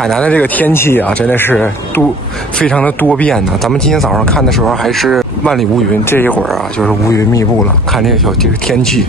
海南的这个天气啊，真的是多非常的多变呢。咱们今天早上看的时候还是万里无云，这一会儿啊就是乌云密布了。看这个小这个天气，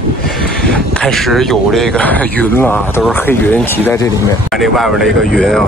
开始有这个 云了，都是黑云挤在这里面。看这外边这个云啊，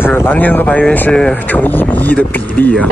就是蓝天和白云是成一比一的比例啊。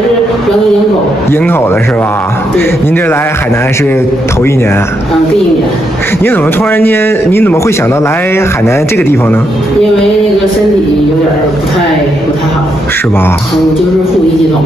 原来营口，营口的是吧？对您这来海南是头一年，嗯，第一年，您怎么突然间，您怎么会想到来海南这个地方呢？因为那个身体有点不太不太好，是吧？嗯，就是呼吸系统，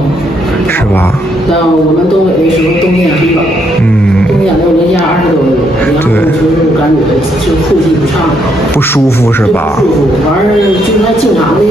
是吧？那我们东北的时候冬天很冷，嗯，冬天都零下二十多度，然后对就是感觉就呼吸不畅，不舒服是吧不？舒服，完儿就是还经常的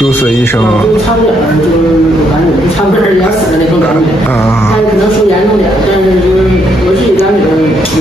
生吧。九死一生。就差不点儿，就是感觉就差不点儿要死的那种感觉。啊但是可能说严重点儿，但是就是我自己感觉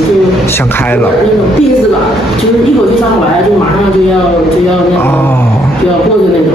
就想开了那种病似吧，就是一口气上不来，就马上就要就要那个、哦就要过去那种。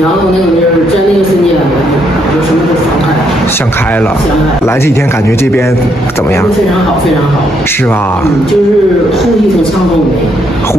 然后那种就是在那个瞬间，就什么都放开了，想开了想开，了来这几天感觉这边怎么样？非常好，非常好。是吧？嗯，就是呼吸挺畅通的，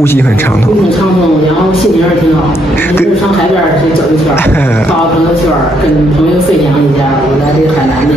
呼吸很畅通呼吸。挺畅通，然后心情也挺好。就是上海边儿去走一圈儿，发朋友圈儿，跟朋友分享一下我在这个海南的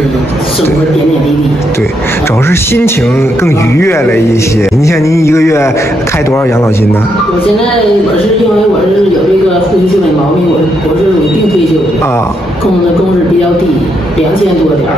生活点点滴滴。对，主要是心情更愉悦了一些。您像您一个月开多少养老金呢？我现在我是因为我是有这个呼吸系统毛病，我我是有病退休的，啊，工的工资比较低，两千多点儿。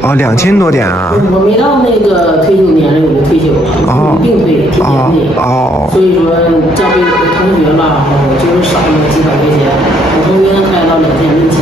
哦，两千多点啊。我没到那个退休年龄我就退休了，哦稳定退，挺哦年的。哦所以说交给我的同学吧，我就是少了几百块钱，我从银行开到两千六七，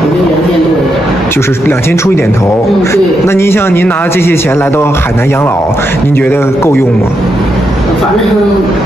我就两千多一点。就是两千出一点头。嗯对那您像您拿这些钱来到海南养老，您觉得够用吗？反正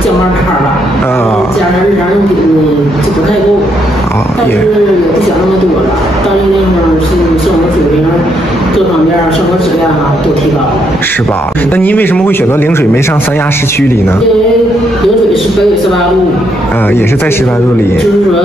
降班卡了，啊加上日常用品呢就不太够，但是也不想那么多了。到这个地方是生活水平各方面儿生活质量啊都提高了。是吧？那您为什么会选择陵水没上三亚市区里呢？因为陵水是北纬十八度，啊，也是在十八度里。就是说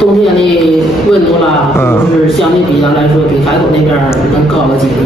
冬天的温度啦，嗯就是相对比较来说比海口那边儿能高了几度。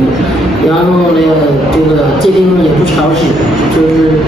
然后呢，这个这地方也不潮湿，就是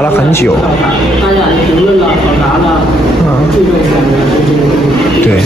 了很久大家评论了，考察了，嗯最终选择是这个地方对。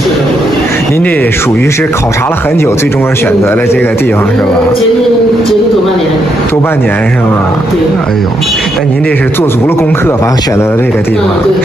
您这属于是考察了很久，最终选择了这个地方是吧？接近接近多半年。多半年是吗？对哎呦，那您这是做足了功课，反正选择了这个地方嗯，。对。